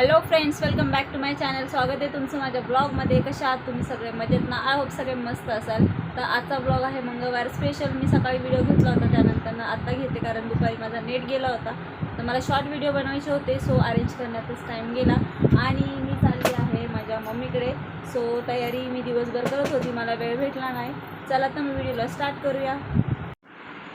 Hello friends welcome back to my channel स्वागत आहे तुमचं माझ्या ब्लॉगमध्ये कशा आहात तुम्ही सगळे? मजेत ना? आय होप सगळे मस्त असाल. तर आजचा ब्लॉग आहे मंगळवार. स्पेशल मी सकाळी व्हिडिओ घेतला होता. त्यानंतर आत्ता घेते कारण दुपारी माझा नेट गेला होता. तर मला शॉर्ट व्हिडिओ बनवायचे होते. सो अरेंज करण्यातच टाईम गेला. आणि मी चालली आहे माझ्या मम्मीकडे. सो तयारी मी दिवसभर करत होती. मला वेळ भेटला नाही. चला तर मी व्हिडिओला स्टार्ट करूया.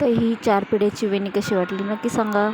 तर ही चार पिढ्याची वेणी कशी वाटली? नक्की सांगा.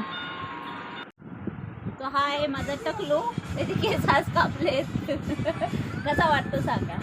तर हा आहे माझा टकलो. त्याचे केस आज कापलेत. कसा वाटतो सांगा.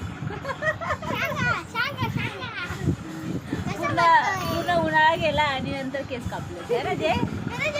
पूर्ण पूर्ण उन्हाळा गेला आणि नंतर केस कापले. है ना जे?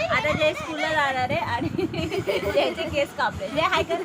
आता जे स्कूलला जाणार आहे आणि त्याचे केस कापले. जे हाय कर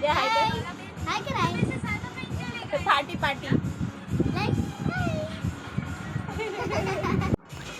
जे हाय कर. पाटी पाटी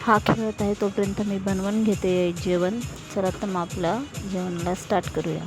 हा खेळत आहे तोपर्यंत मी बनवून घेते जेवण. तर मग आपल्या जेवणाला स्टार्ट करूया.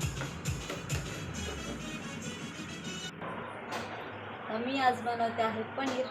आज बनवते आहे पनीर.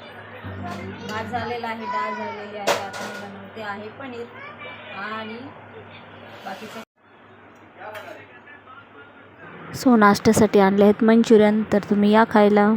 भात झालेला आहे डाळ झालेली आहे आता मी बनवते आहे पनीर. आणि बाकीचं. सो नाश्त्यासाठी आणले आहेत मंचुरियन तर तुम्ही या खायला.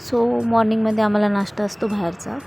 सो मॉर्निंगमध्ये आम्हाला नाश्ता असतो बाहेरचा.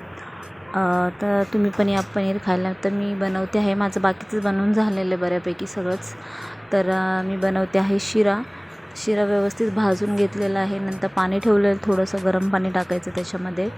तर तुम्ही पण या पनीर खायला. तर मी बनवते आहे माझं बाकीचं बनवून झालेलं आहे बऱ्यापैकी सगळंच. तर मी बनवते आहे शिरा. शिरा व्यवस्थित भाजून घेतलेला आहे. नंतर पाणी ठेवलेलं थोडंसं गरम पाणी टाकायचं त्याच्यामध्ये.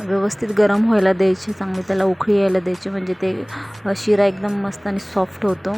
व्यवस्थित गरम व्हायला द्यायचे चांगले त्याला उकळी यायला द्यायची. म्हणजे ते शिरा एकदम मस्त आणि सॉफ्ट होतो.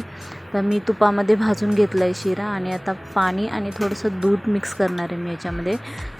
तर मी तुपामध्ये भाजून घेतलं आहे शिरा आणि आता पाणी आणि थोडंसं दूध मिक्स करणार आहे मी याच्यामध्ये.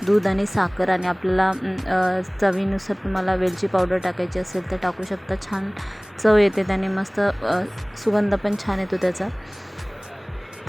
दूध आणि साखर आणि आपल्याला चवीनुसार तुम्हाला वेलची पावडर टाकायची असेल तर टाकू शकता. छान चव येते त्याने मस्त सुगंध पण छान येतो त्याचा.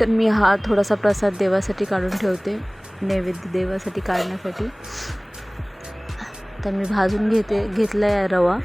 तर मी हा थोडासा प्रसाद देवासाठी काढून ठेवते नैवेद्य देवासाठी काढण्यासाठी. तर मी भाजून घेते घेतला आहे रवा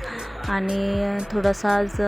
आणि थोडासा आज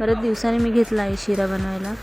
बऱ्याच दिवसांनी मी घेतला आहे शिरा बनवायला.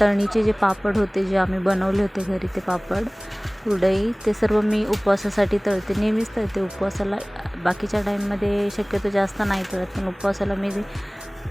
तळणीचे जे पापड होते जे आम्ही बनवले होते घरी ते पापड उडई ते सर्व मी उपवासासाठी तळते. नेहमीच तळते उपवासाला बाकीच्या टाईममध्ये शक्यतो जास्त नाही तळत पण उपवासाला मी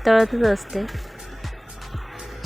तळतच असते.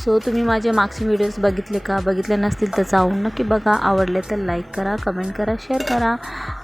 सो तुम्ही माझे मागचे व्हिडिओज बघितले का? बघितले नसतील तर जाऊन नक्की बघा. आवडले तर लाईक करा कमेंट करा शेअर करा.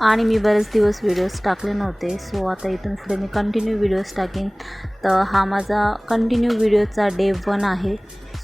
आणि मी बरेच दिवस व्हिडिओज टाकले नव्हते. सो आता इथून पुढे मी कंटिन्यू व्हिडिओज टाकेन. तर हा माझा कंटिन्यू व्हिडिओचा डे वन आहे.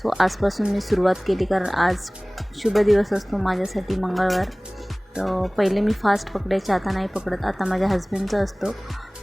सो आजपासून मी सुरुवात केली कारण आज शुभ दिवस असतो माझ्यासाठी मंगळवार. तर पहिले मी फास्ट पकडायचे आता नाही पकडत. आता माझ्या हस्बंडचा असतो.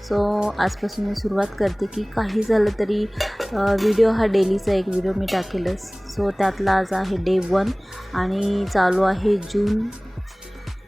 सो आजपासून मी सुरुवात करते की काही झालं तरी व्हिडिओ हा डेलीचा एक व्हिडिओ मी टाकेलच. सो त्यातला आज आहे डे वन आणि चालू आहे जून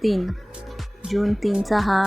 तीन. जून तीनचा हा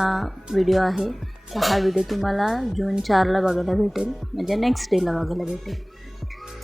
व्हिडिओ आहे. तर हा व्हिडिओ तुम्हाला जून चारला बघायला भेटेल. म्हणजे नेक्स्ट डेला बघायला भेटेल.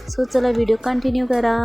सो चला व्हिडिओ कंटिन्यू करा.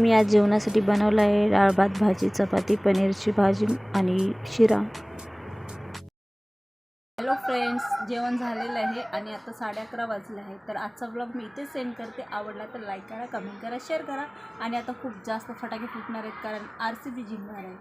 मी आज जेवणासाठी बनवलं आहे डाळ भात भाजी चपाती पनीरची भाजी आणि शिरा. हॅलो फ्रेंड्स जेवण झालेलं आहे आणि आता साडे अकरा वाजले आहे. तर आजचा ब्लॉग मी इथे सेंड करते. आवडला तर लाईक करा कमेंट करा शेअर करा. आणि आता खूप जास्त फटाके फुटणार आहेत कारण आर सी बी जिंकणार आहे.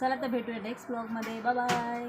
चला तर भेटूया नेक्स्ट ब्लॉगमध्ये बाय